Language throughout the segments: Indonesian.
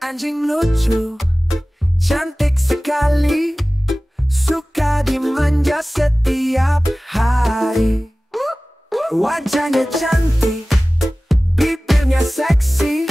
anjing lucu Cantik sekali Suka dimanja setiap hari. Wajahnya cantik Bibirnya seksi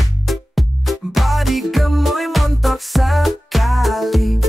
Body gemoy montok sekali.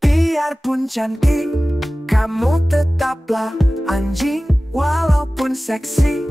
Biarpun cantik Kamu tetaplah anjing Walaupun seksi.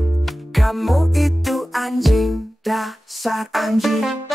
Kamu itu anjing Dasar anjing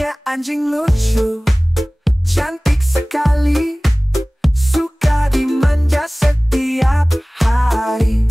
punya anjing lucu Cantik sekali Suka dimanja setiap hari.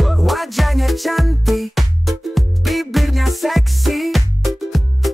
Wajahnya cantik Bibirnya seksi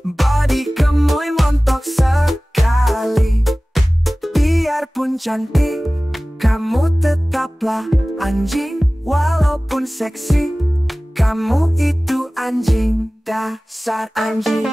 Body gemoy montok sekali. Biarpun cantik Kamu tetaplah anjing Walaupun seksi. Kamu itu anjing Dasar anjing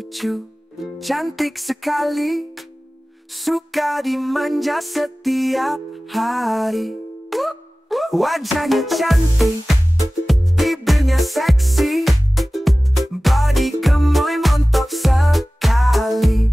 lucu Cantik sekali Suka dimanja setiap hari. Wajahnya cantik Bibirnya seksi Body gemoy montok sekali.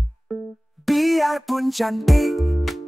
Biarpun cantik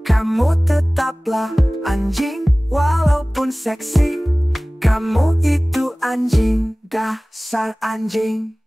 Kamu tetaplah anjing Walaupun seksi. Kamu itu anjing Dasar anjing